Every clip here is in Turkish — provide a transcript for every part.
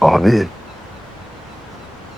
Abi.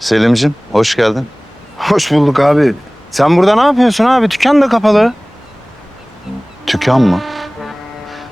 Selim'cim hoş geldin. Hoş bulduk abi. Sen burada ne yapıyorsun abi? Dükkan da kapalı. Tükan mı?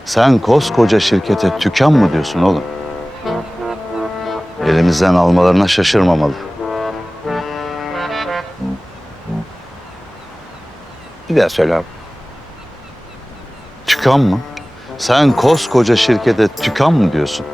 Sen koskoca şirkete tükan mı diyorsun oğlum? Elimizden almalarına şaşırmamalı. Bir daha söyle abi. Tükan mı? Sen koskoca şirkete tükan mı diyorsun?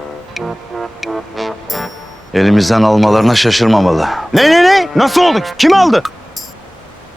Elimizden almalarına şaşırmamalı. Ne ne ne? Nasıl oldu? Kim aldı?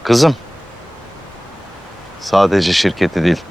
Kızım. Sadece şirketi değil.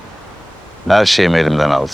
Her şeyimi elimden aldı.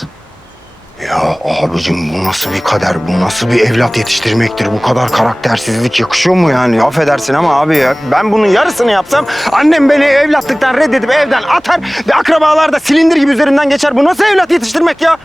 Ya abicim bu nasıl bir kader? Bu nasıl bir evlat yetiştirmektir? Bu kadar karaktersizlik yakışıyor mu yani? Affedersin ama abi ya. Ben bunun yarısını yapsam annem beni evlatlıktan reddedip evden atar ve akrabalar da silindir gibi üzerinden geçer. Bu nasıl evlat yetiştirmek ya?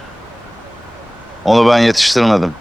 Onu ben yetiştirmedim.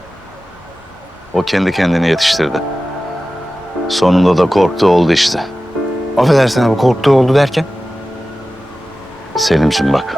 O kendi kendini yetiştirdi. Sonunda da korktu oldu işte. Affedersin abi korktuğu oldu derken? Selim'cim bak.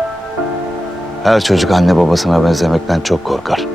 Her çocuk anne babasına benzemekten çok korkar.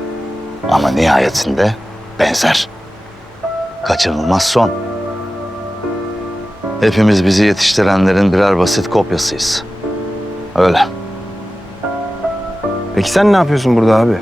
Ama nihayetinde benzer. Kaçınılmaz son. Hepimiz bizi yetiştirenlerin birer basit kopyasıyız. Öyle. Peki sen ne yapıyorsun burada abi?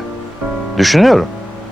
Düşünüyorum.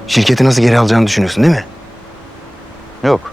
Şirketi nasıl geri alacağını düşünüyorsun değil mi? Yok.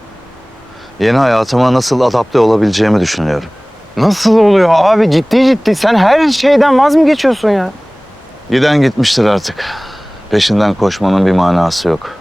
Yeni hayatıma nasıl adapte olabileceğimi düşünüyorum. Nasıl oluyor abi? Ciddi ciddi. Sen her şeyden vaz mı geçiyorsun ya? Giden gitmiştir artık. Peşinden koşmanın bir manası yok.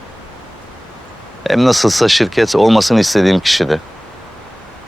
Hem nasılsa şirket olmasını istediğim kişidir.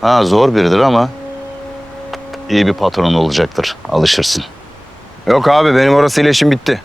Ha zor biridir ama iyi bir patron olacaktır. Alışırsın. Yok abi benim orasıyla işim bitti.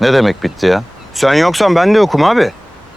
Ne demek bitti ya? Sen yoksan ben de yokum abi.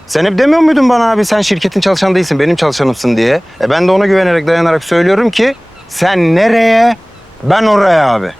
Sen hep demiyor muydun bana abi sen şirketin çalışanı değilsin benim çalışanımsın diye. E ben de ona güvenerek dayanarak söylüyorum ki sen nereye ben oraya abi.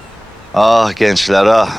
Ah gençler ah.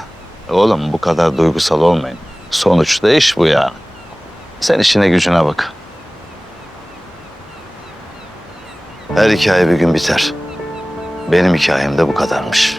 Oğlum bu kadar duygusal olmayın. Sonuçta iş bu ya. Sen işine gücüne bak. Her hikaye bir gün biter. Benim hikayem de bu kadarmış.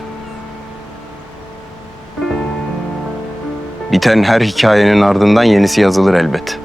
Biten her hikayenin ardından yenisi yazılır elbet.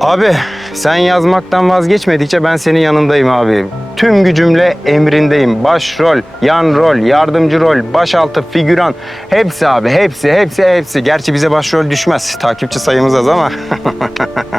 Abi sen yazmaktan vazgeçmedikçe ben senin yanındayım abi. Tüm gücümle emrindeyim. Başrol, yan rol, yardımcı rol, başaltı, figüran. Hepsi abi, hepsi, hepsi, hepsi. Gerçi bize başrol düşmez. Takipçi sayımız az ama.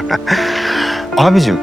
Abicim,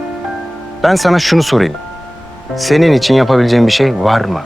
ben sana şunu sorayım. Senin için yapabileceğim bir şey var mı?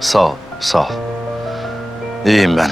Sağ ol, sağ ol. İyiyim ben.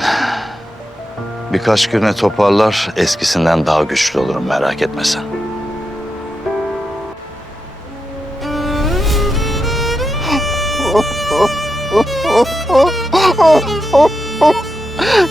Birkaç güne toparlar, eskisinden daha güçlü olurum merak etme sen.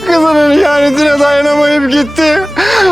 Kızının ihanetine dayanamayıp gitti.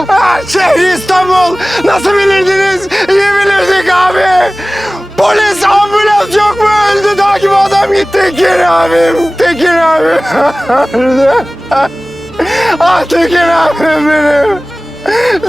Ah, şehri İstanbul. Nasıl bilirdiniz? İyi bilirdik abi. Polis, ambulans yok mu? Öldü. Gibi adam gitti. Tekin abim. Tekin abim. Ah Tekin abim benim.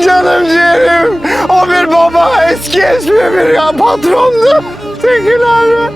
Canım ciğerim. O bir baba. Eski eski bir patrondu. Tekin abi.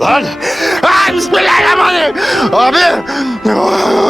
Lan! Ay bismillahirrahmanirrahim. Abi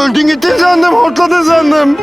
öldün gittin sandım, hortladın sandım.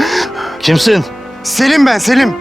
Kimsin? Selim ben Selim.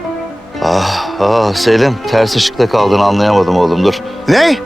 Ah, ah Selim, ters ışıkta kaldın anlayamadım oğlum dur. Ne?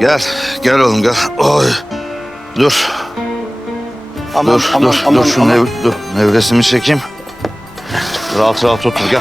Gel, gel oğlum gel. Oy. Dur, Aman, dur, dur, dur şu nev, dur, nevresimi çekeyim. Rahat rahat otur gel.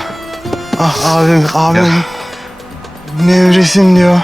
Ah abim, abim. Nevresim diyor.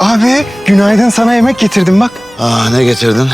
Abi günaydın sana yemek getirdim bak. Ah ne getirdin?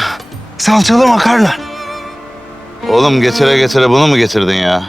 Salçalı makarna. Oğlum getire getire bunu mu getirdin ya?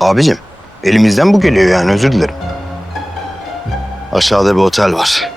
Abicim elimizden bu geliyor yani özür dilerim. Aşağıda bir otel var.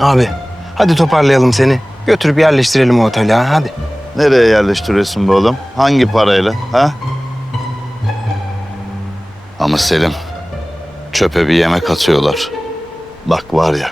Abi hadi toparlayalım seni. Götürüp yerleştirelim o otele ha hadi. Nereye yerleştiriyorsun be oğlum? Hangi parayla? Ha? Ama Selim, çöpe bir yemek atıyorlar. Bak var ya,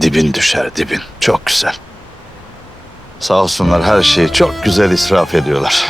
dibin düşer dibin. Çok güzel. Sağ olsunlar her şeyi çok güzel israf ediyorlar.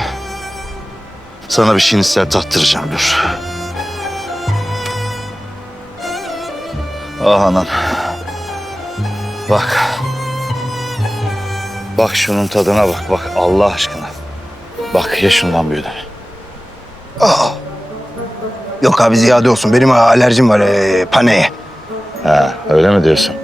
Sana bir şinistel tattıracağım dur. Ah anam. Bak. Bak şunun tadına bak. Bak Allah aşkına. Bak ye şundan bir yudum. Yok abi ziyade olsun. Benim alerjim var ee, paneye. Ha, öyle mi diyorsun?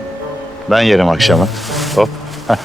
Ben yerim akşamı. Hop.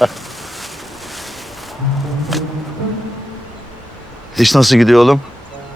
İş nasıl gidiyor oğlum?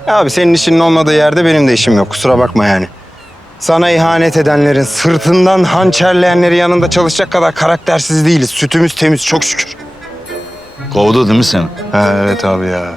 Abi senin işinin olmadığı yerde benim de işim yok. Kusura bakma yani. Sana ihanet edenlerin, sırtından hançerleyenleri yanında çalışacak kadar karaktersiz değiliz. Sütümüz temiz çok şükür. Kovdu değil mi seni? Ha, evet abi ya.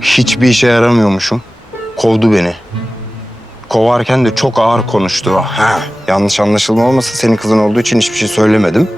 Hiçbir işe yaramıyormuşum. Kovdu beni. Kovarken de çok ağır konuştu. Ha, yanlış anlaşılma olmasın senin kızın olduğu için hiçbir şey söylemedim.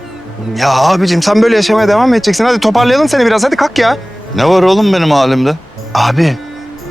Ya abicim sen böyle yaşamaya devam edeceksin. Hadi toparlayalım seni biraz. Hadi kalk ya. Ne var oğlum benim halimde? Abi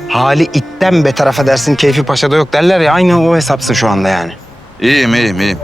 hali itten beter affedersin keyfi paşada yok derler ya. Aynı o hesapsın şu anda yani. İyiyim, iyiyim, iyiyim.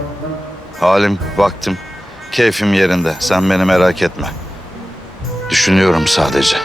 Halim, vaktim, keyfim yerinde. Sen beni merak etme. Düşünüyorum sadece.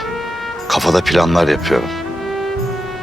Kafada planlar yapıyorum.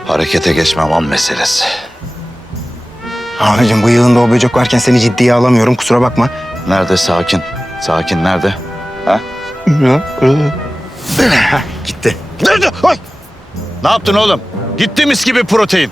Harekete geçmem an meselesi. Abicim bıyığında o böcek varken seni ciddiye alamıyorum kusura bakma. Nerede sakin? Sakin nerede? Ha? Heh, Gitti. Nerede? Ay! Ne yaptın oğlum? Gitti mis gibi protein.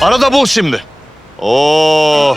Arada bul şimdi. Oo!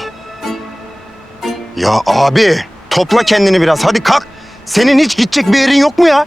Ya abi topla kendini biraz hadi kalk. Senin hiç gidecek bir yerin yok mu ya?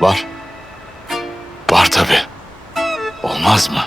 Var. Var tabii. Olmaz mı?